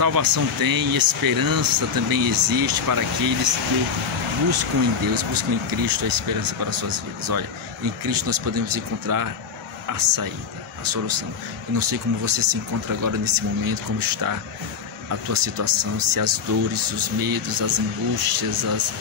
Salvação tem, esperança também existe para aqueles que buscam em Deus, buscam em Cristo a esperança para as suas vidas. Olha, em Cristo nós podemos encontrar a saída, a solução. Eu não sei como você se encontra agora nesse momento, como está a tua situação, se as dores, os medos, as angústias, as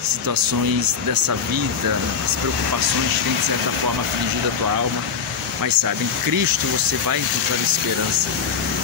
situações dessa vida, as preocupações têm de certa forma afligido a tua alma. Mas sabe, em Cristo você vai encontrar esperança.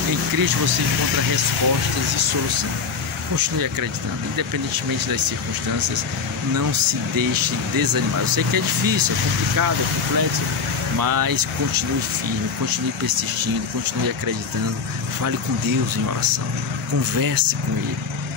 Em Cristo você encontra respostas e solução. Continue acreditando, independentemente das circunstâncias, não se deixe desanimar. Eu sei que é difícil, é complicado, é complexo, mas continue firme, continue persistindo, continue acreditando. Fale com Deus em oração, converse com Ele.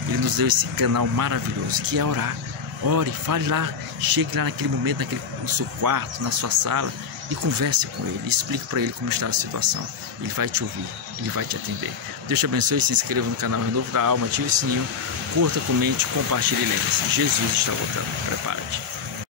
Ele nos deu esse canal maravilhoso que é orar. Ore, fale lá, chegue lá naquele momento, naquele, no seu quarto, na sua sala e converse com ele, explique para ele como está a situação. Ele vai te ouvir, ele vai te atender. Deus te abençoe, se inscreva no canal Renovo da Alma, ative o sininho, curta, comente, compartilhe e lembre-se, Jesus está voltando. Prepare-te.